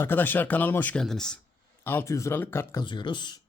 Arkadaşlar kanalıma hoş geldiniz. 600 liralık kart kazıyoruz.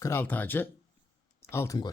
Kral tacı altın gol.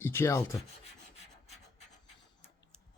İkiye altı.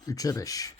Üçe beş.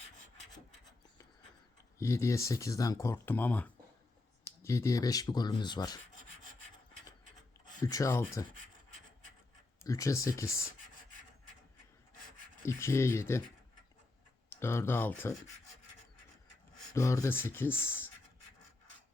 Yediye sekizden korktum ama yediye beş bir golümüz var. 3'e 6. 3'e 8. 2'ye 7. 4'e 6. 4'e 8.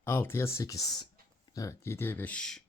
6'ya 8. Evet 7'ye 5.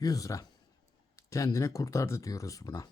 Yüz lira. Kendine kurtardı diyoruz buna.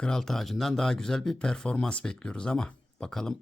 Kral tacından daha güzel bir performans bekliyoruz ama bakalım.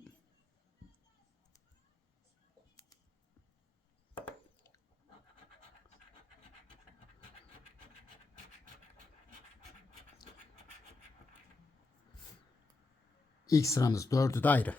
İlk sıramız dördü de ayrı.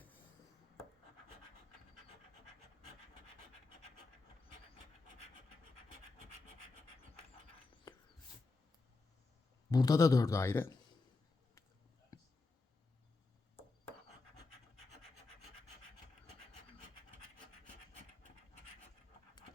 Burada da dördü ayrı.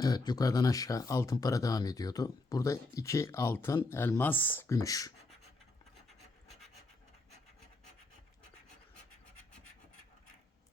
Evet yukarıdan aşağı altın para devam ediyordu. Burada iki altın, elmas, gümüş.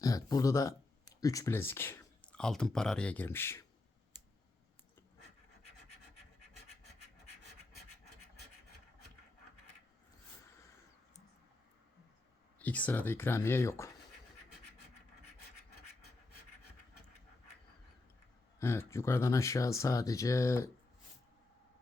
Evet burada da üç bilezik. Altın para araya girmiş. İlk sırada ikramiye yok. Evet yukarıdan aşağı sadece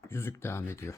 yüzük devam ediyor.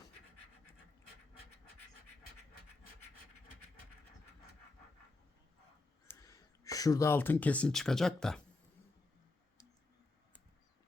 Şurada altın kesin çıkacak da.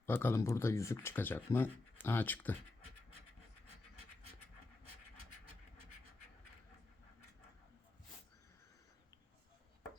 Bakalım burada yüzük çıkacak mı? Aa çıktı.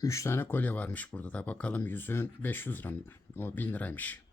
Üç tane kolye varmış burada da. Bakalım yüzüğün 500 lira mı? O 1000 liraymış.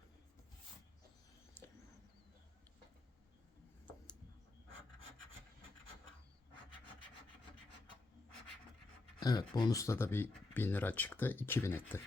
Evet bonusla da bir 1000 lira çıktı. 2000 etti.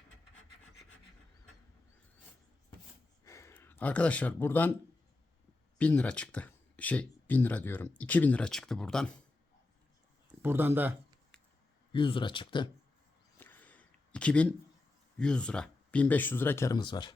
Arkadaşlar buradan 1000 lira çıktı. Şey 1000 lira diyorum. 2000 lira çıktı buradan. Buradan da 100 lira çıktı. 2100 lira. 1500 lira karımız var.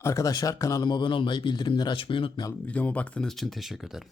Arkadaşlar kanalıma abone olmayı, bildirimleri açmayı unutmayalım. Videoma baktığınız için teşekkür ederim.